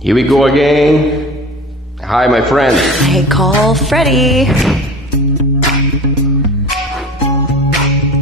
Here we go again. Hi, my friend. I call Freddie.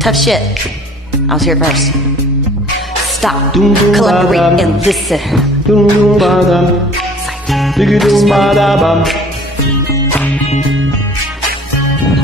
Tough shit. I was here first. Stop, collaborate, and listen. I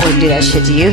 wouldn't do that shit to you.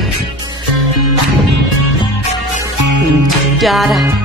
Mm, da-da.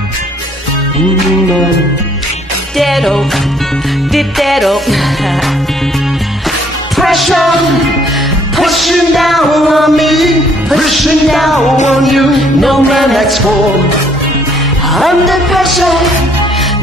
Deado. Did-deado. Pressure pushing down on me, pushing down on you. No man acts for. Under pressure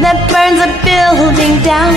that burns a building down,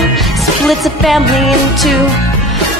splits a family in two.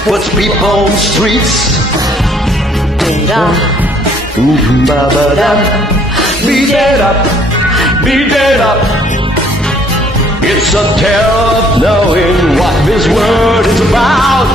Puts people on streets. Mm-hmm, da. Ba-ba-da. Beat it up, beat it up. It's a terror world is about.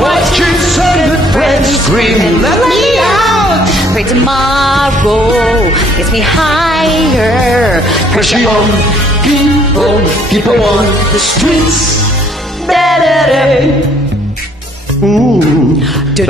Watching some good friends scream, let me out. Pray tomorrow gets me higher. Pressure on people, people on the streets. Do.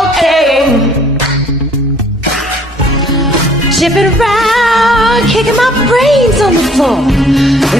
Okay. Jipping around, kicking my brains on the floor.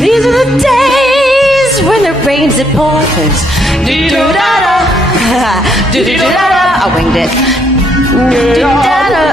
These are the days when the rains it pours. Do do da da, do do da da. I winged it. Do da da,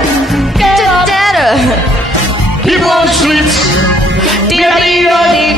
do da da. People on the streets. Dee da dee da dee.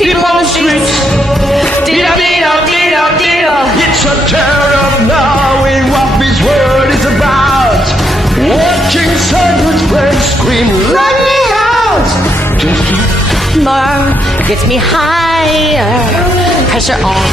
People on the streets. Dee da dee da dee da dee da. It's a terror of knowing what this world is about. Watching Sandwich friends scream, let me out. More gets me higher. Pressure on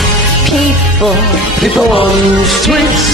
people. People on streets.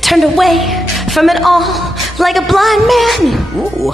Turned away from it all like a blind man. Ooh.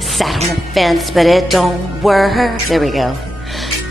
Sat on the fence, but it don't work. There we go.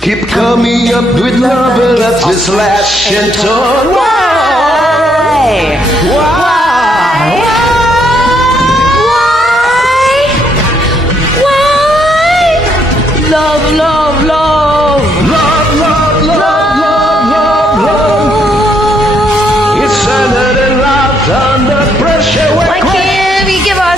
Keep coming up with love, but that's just slash and turn. Why?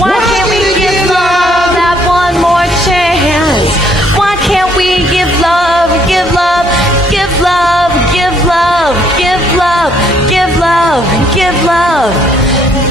Why can't we give love? that one more chance? Why can't we give love, give love, give love, give love, give love, give love, give love?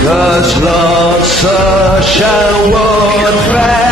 Cause love's such a word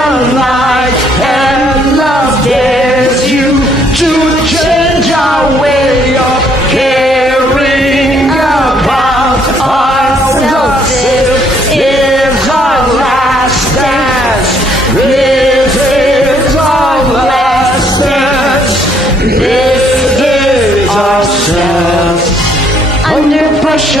pressure.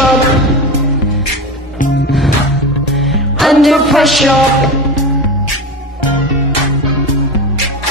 Under pressure.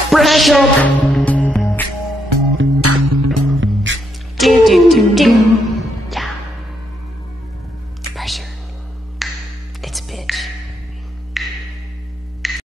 Pressure. Do, do, do, do.